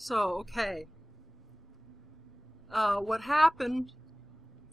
So, okay. Uh, what happened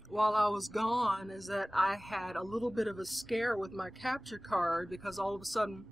while I was gone is that I had a little bit of a scare with my capture card because all of a sudden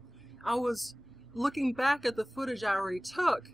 I was looking back at the footage I already took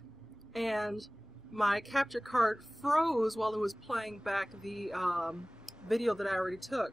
and my capture card froze while it was playing back the um, video that I already took.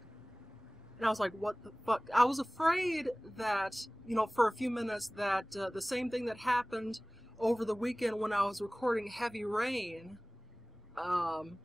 And I was like, what the fuck? I was afraid that, you know, for a few minutes that uh, the same thing that happened over the weekend when I was recording Heavy Rain, um,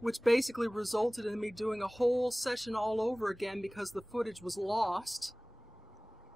which basically resulted in me doing a whole session all over again because the footage was lost.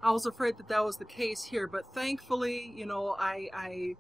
I was afraid that that was the case here, but thankfully, you know, I, I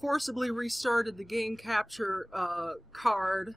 forcibly restarted the game capture uh, card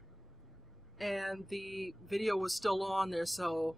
and the video was still on there, so.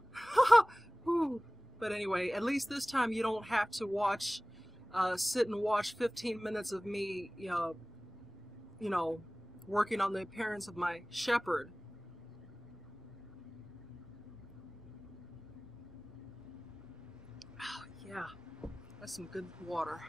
but anyway, at least this time you don't have to watch, uh, sit and watch 15 minutes of me, you know, you know, working on the appearance of my Shepard. Oh, yeah, that's some good water.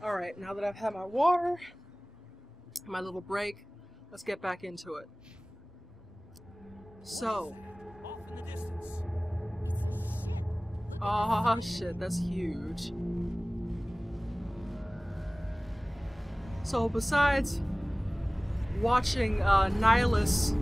All right, now that I've had my water, my little break, let's get back into it. So. Oh shit, that's huge. So besides watching uh, Nihlus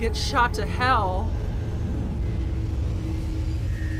get shot to hell,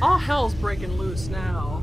all hell's breaking loose now.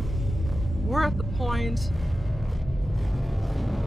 We're at the point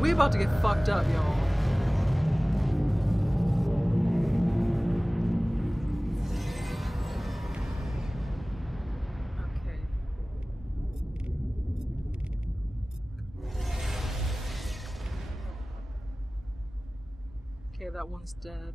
we about to get fucked up, y'all. That one's dead.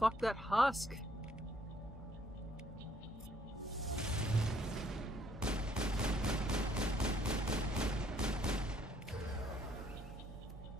Fuck that husk.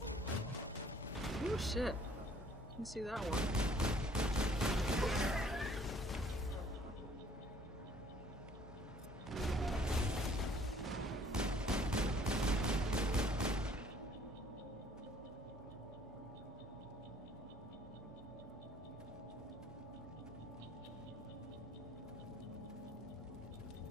Oh shit. Can see that one.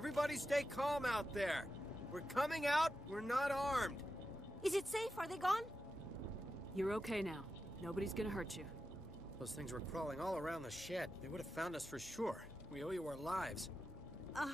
Everybody stay calm out there. We're coming out, we're not armed. Is it safe? Are they gone? You're okay now. Nobody's gonna hurt you. Those things were crawling all around the shed. They would have found us for sure. We owe you our lives. Uh,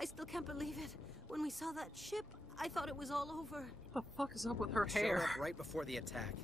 I still can't believe it. When we saw that ship, I thought it was all over. What the fuck is up with her Showed hair? up right before the attack.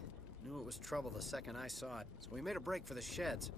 Knew it was trouble the second I saw it, so we made a break for the sheds.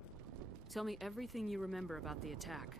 Tell me everything you remember about the attack.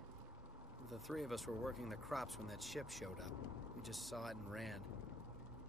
The three of us were working the crops when that ship showed up. We just saw it and ran.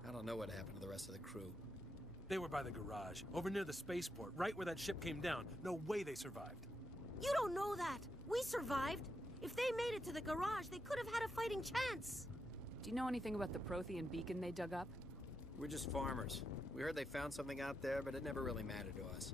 I don't know what happened to the rest of the crew. They were by the garage, over near the spaceport, right where that ship came down. No way they survived. You don't know that. We survived. If they made it to the garage, they could have had a fighting chance. Do you know anything about the Prothean beacon they dug up? We're just farmers. We heard they found something out there, but it never really mattered to us.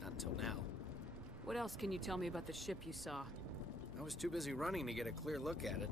Not until now. What else can you tell me about the ship you saw? I was too busy running to get a clear look at it.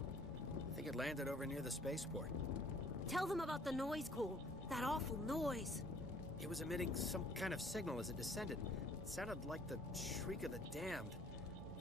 I think it landed over near the spaceport. Tell them about the noise, Cole. That awful noise. It was emitting some kind of signal as it descended. It sounded like the shriek of the damned.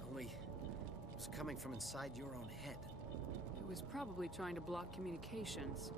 Only it was coming from inside your own head. It was probably trying to block communications.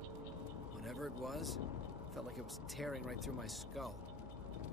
Whatever it was, it felt like it was tearing right through my skull.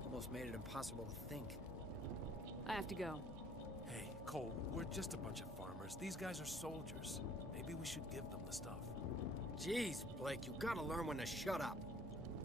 Almost made it impossible to think. I have to go. Hey, Cole, we're just a bunch of farmers. These guys are soldiers. Maybe we should give them the stuff. Jeez, Blake, you gotta learn when to shut up.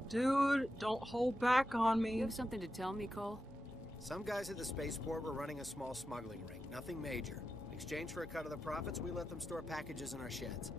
Dude, don't hold back on me. You have something to tell me, Cole? Some guys at the spaceport were running a small smuggling ring, nothing major. In exchange for a cut of the profits, we let them store packages in our sheds.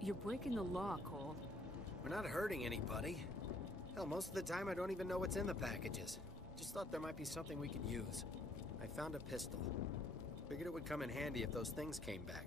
You're breaking the law, Cole. We're not hurting anybody. Hell, most of the time I don't even know what's in the packages. Just thought there might be something we could use. I found a pistol. Figured it would come in handy if those things came back.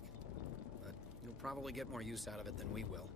But you'll probably get more use out of it than we will.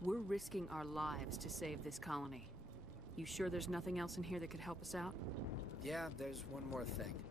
We're risking our lives to save this colony. You sure there's nothing else in here that could help us out? Yeah, there's one more thing.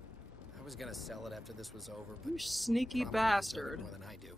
I was gonna sell it after this was over, but You sneaky probably you deserve it bastard. more than I do.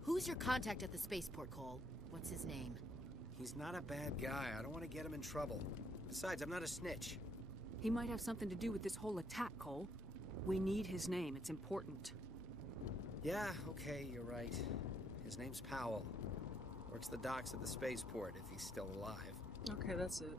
Who's your contact at the spaceport, Cole? What's his name? He's not a bad guy. I don't want to get him in trouble. Besides, I'm not a snitch. He might have something to do with this whole attack, Cole. We need his name. It's important. Yeah, okay, you're right. His name's Powell. Works the docks at the spaceport if he's still alive. Okay, that's it.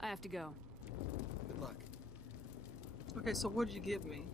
I have to go. Good luck. Okay, so what did you give me?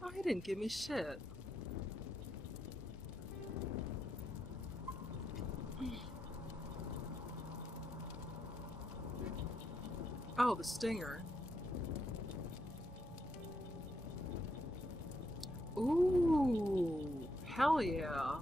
Oh, he didn't give me shit. The stinger. Ooh, hell yeah.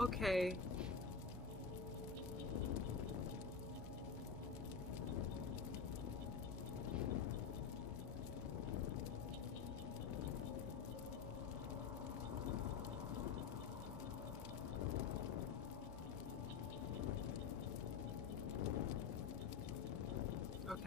Okay.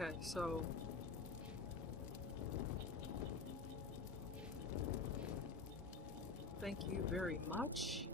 Okay, so thank you very much.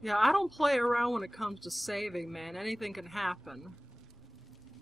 Yeah, I don't play around when it comes to saving, man. Anything can happen.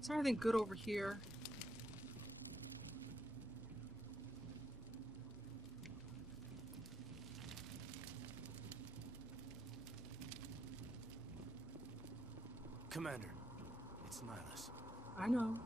Is there anything good over here? Commander, it's Nihlus. I know.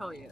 Hell yeah.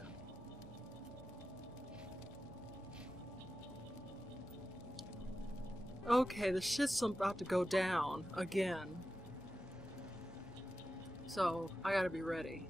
Okay, the shit's about to go down again. So, I gotta be ready.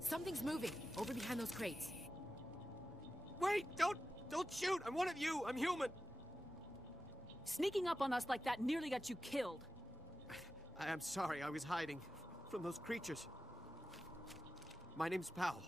Something's moving over behind those crates. Wait! Don't don't shoot! I'm one of you! I'm human! Sneaking up on us like that nearly got you killed. I am sorry, I was hiding from those creatures. My name's Powell.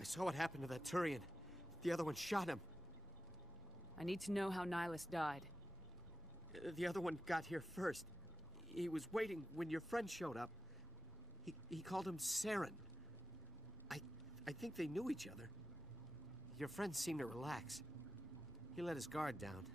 I saw what happened to that Turian. The other one shot him. I need to know how Nihlus died. The other one got here first. He was waiting when your friend showed up. He, he called him Saren. I, I think they knew each other. Your friend seemed to relax. He let his guard down.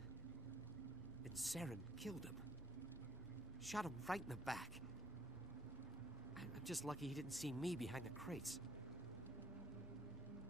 And Saren killed him. Shot him right in the back. I- I'm just lucky he didn't see me behind the crates.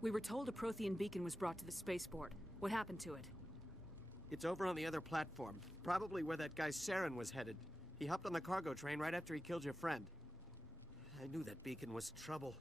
We were told a Prothean beacon was brought to the spaceport. What happened to it? It's over on the other platform. Probably where that guy Saren was headed. He hopped on the cargo train right after he killed your friend. I knew that beacon was trouble.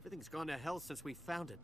Everything's gone to hell since we found it.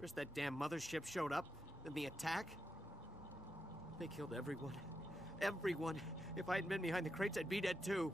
First that damn mothership showed up, then the attack. They killed everyone. Everyone. If I hadn't been behind the crates, I'd be dead too.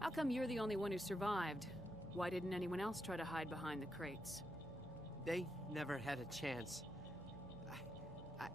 How come you're the only one who survived? Why didn't anyone else try to hide behind the crates? They never had a chance. I, I,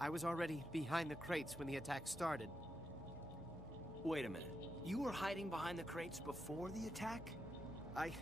I was already behind the crates when the attack started. Wait a minute. You were hiding behind the crates before the attack? I.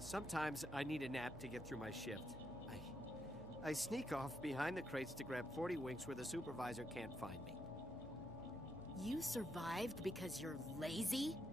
Sometimes I need a nap to get through my shift. I. I sneak off behind the crates to grab 40 winks where the supervisor can't find me. You survived because you're lazy?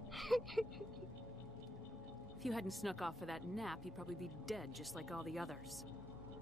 If you hadn't snuck off for that nap, you'd probably be dead just like all the others.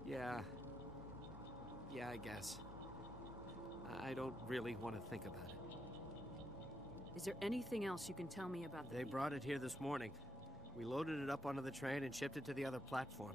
Yeah. Yeah, I guess. I don't really want to think about it. Is there anything else you can tell me about They brought it here this morning. We loaded it up onto the train and shipped it to the other platform.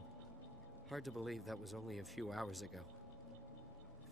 Hard to believe that was only a few hours ago.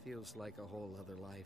Feels like a whole other life.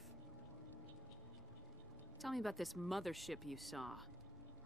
Tell me about this mothership you saw.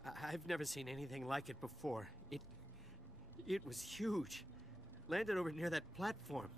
I- I've never seen anything like it before. It. It was huge. Landed over near that platform.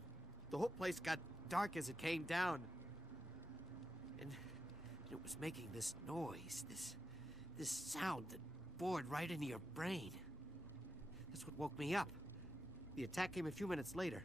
The whole place got dark as it came down. And it was making this noise, this. this sound that bored right into your brain. That's what woke me up. The attack came a few minutes later.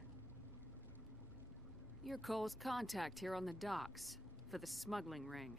You're Cole's contact here on the docks for the smuggling ring.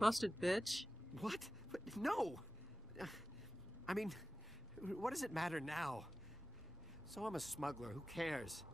Busted bitch. What? No! Uh, I mean, what does it matter now? So I'm a smuggler, who cares?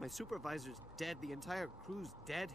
My supervisor's dead, the entire crew's dead.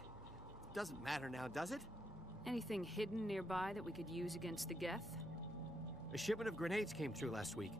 Doesn't matter now, does it? Anything hidden nearby that we could use against the Geth? A shipment of grenades came through last week.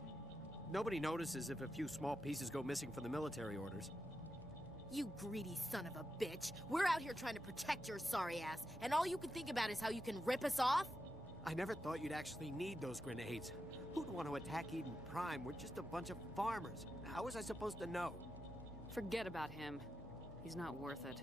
Nobody notices if a few small pieces go missing from the military orders. You greedy son of a bitch. We're out here trying to protect your sorry ass, and all you can think about is how you can rip us off? I never thought you'd actually need those grenades. Who'd want to attack Eden Prime? We're just a bunch of farmers. How was I supposed to know? Forget about him. He's not worth it.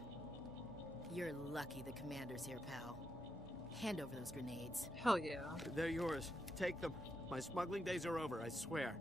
You're lucky the commander's here, pal. Hand over those grenades. Hell yeah. They're yours. Take them. My smuggling days are over, I swear.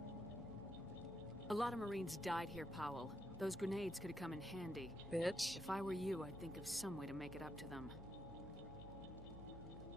A lot of Marines died here, Powell. Those grenades could have come in handy. Bitch. If I were you, I'd think of some way to make it up to them.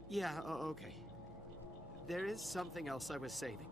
Yeah, o- okay. There is something else I was saving.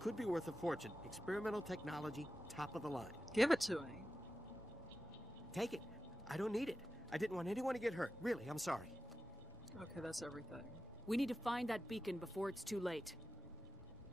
Could be worth a fortune. Experimental technology, top of the line. Give it to me. Take it. I don't need it. I didn't want anyone to get hurt. Really, I'm sorry. Okay, that's everything. We need to find that beacon before it's too late.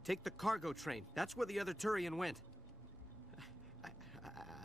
Take the cargo train. That's where the other Turian went.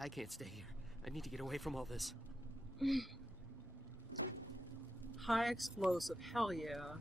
I, can't stay here. I need to get away from all this. High explosive. Hell yeah.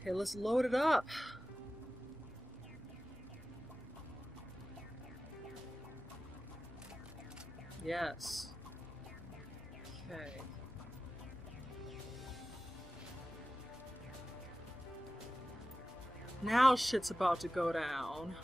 Okay, let's load it up. Yes. Okay. Now shit's about to go down.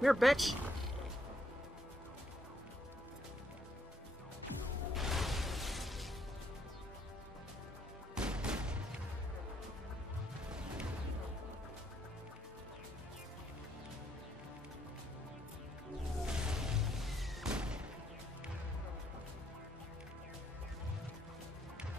Here, bitch.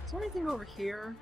Is there anything over here?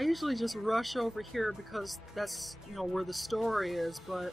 I usually just rush over here because that's, you know, where the story is, but...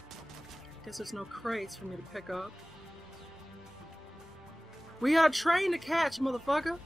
I Guess there's no crates for me to pick up. We got a train to catch, motherfucker!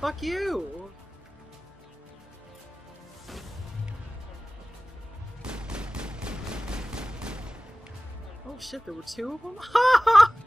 Fuck you! Oh shit, there were two of them?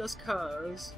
Just cuz.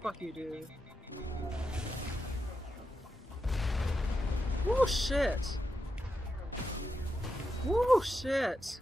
Fuck you, dude. Woo, shit. Woo, shit.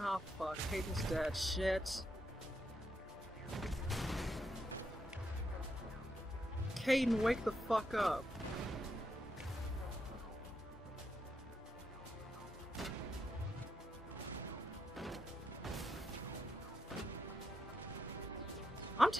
Oh, fuck. Kaidan's dead. Shit. Kaidan, wake the fuck up.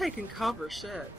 Taking cover, shit.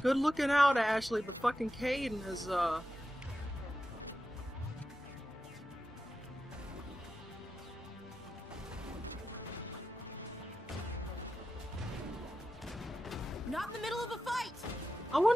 Good looking out, Ashley, but fucking Kaidan is, uh...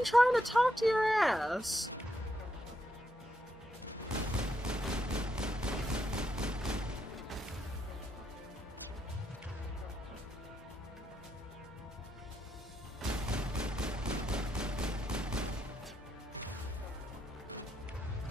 trying to talk to your ass.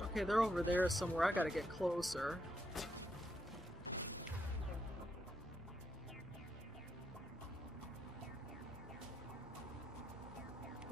Okay, they're over there somewhere. I gotta get closer.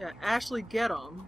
Yeah, Ashley, get them.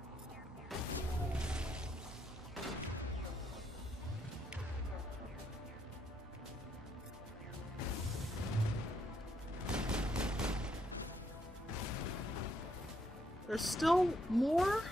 There's still more?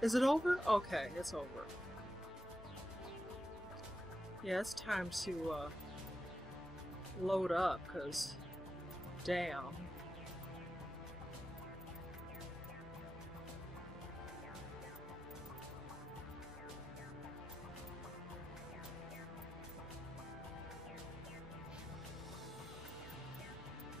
Is it over? Okay, it's over. Yeah, it's time to uh, load up, because damn.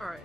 Alright.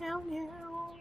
Meow meow.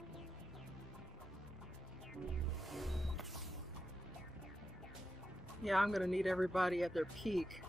Yeah, I'm gonna need everybody at their peak.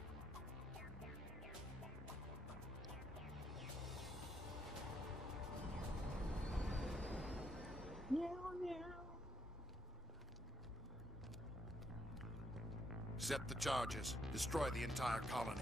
Set the charges. Destroy the entire colony.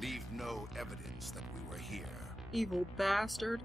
Leave no evidence that we were here. Evil bastard.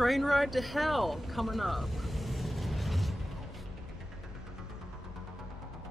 Train ride to hell coming up.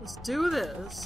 Let's do this.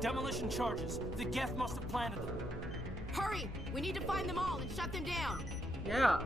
Demolition charges. The Geth must have planted them. Hurry! We need to find them all and shut them down. Yeah.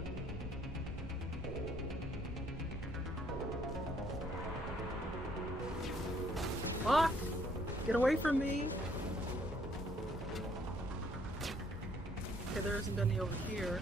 Fuck! Get away from me! There isn't any over here.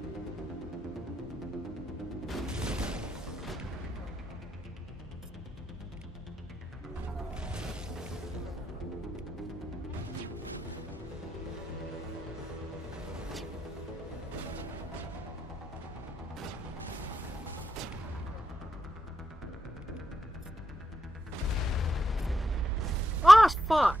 Fuck!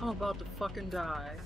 I'm about to fucking die.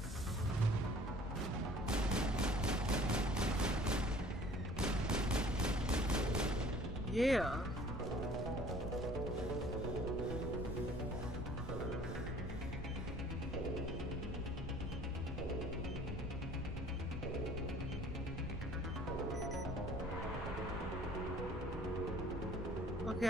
Yeah.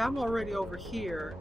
I'm already over here.